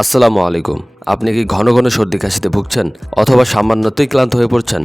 আসসালামু আলাইকুম। আপনি কি ঘন ঘন সর্দি কাশিতে ভুগছেন অথবা সামান্যতই ক্লান্ত হয়ে পড়ছেন?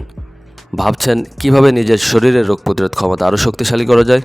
ভাবছেন কীভাবে নিজের শরীরের রোগ প্রতিরোধ ক্ষমতা আরও শক্তিশালী করা যায়?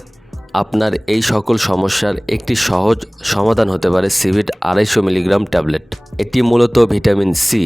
আপনার এই সকল সমস্যার একটি সহজ সমাধান হতে পারে সিভিট আড়াইশো মিলিগ্রাম ট্যাবলেট। এটি মূলত ভিটামিন সি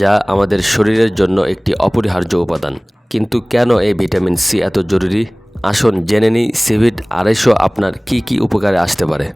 যা আমাদের শরীরের জন্য একটি অপরিহার্য উপাদান। কিন্তু কেন এই ভিটামিন সি এত জরুরি? আসুন জেনে নিই সিভিট আড়াইশো আপনার কি কি উপকারে আসতে পারে।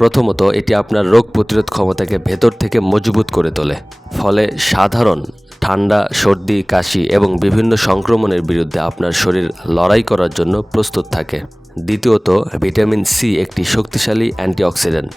প্রথমত এটি আপনার রোগ প্রতিরোধ ক্ষমতাকে ভেতর থেকে মজবুত করে তোলে। ফলে সাধারণ ঠান্ডা, সর্দি, কাশি এবং বিভিন্ন সংক্রমণের বিরুদ্ধে আপনার শরীর লড়াই করার জন্য প্রস্তুত থাকে। দ্বিতীয়ত, ভিটামিন সি একটি শক্তিশালী অ্যান্টিঅক্সিডেন্ট।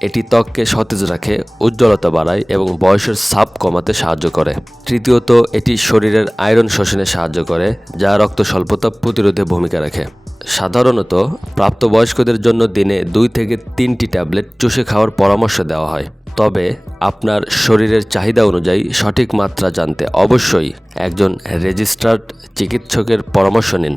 এটি ত্বককে সতেজ রাখে, উজ্জ্বলতা বাড়ায় এবং বয়সের ছাপ কমাতে সাহায্য করে। তৃতীয়ত, এটি শরীরের আয়রন শোষণে সাহায্য করে, যা রক্ত স্বল্পতা প্রতিরোধে ভূমিকা রাখে। সাধারণত প্রাপ্তবয়স্কদের জন্য দিনে দুই থেকে তিনটি ট্যাবলেট চুষে খাওয়ার পরামর্শ দেওয়া হয়। তবে আপনার শরীরের চাহিদা অনুযায়ী সঠিক মাত্রা জানতে অবশ্যই একজন রেজিস্টার্ড চিকিৎসকের পরামর্শ নিন।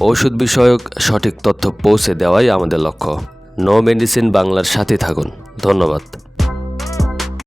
ঔষধ বিষয়ক সঠিক তথ্য পৌঁছে দেওয়াই আমাদের লক্ষ্য। নো মেডিসিন বাংলার সাথে থাকুন। ধন্যবাদ।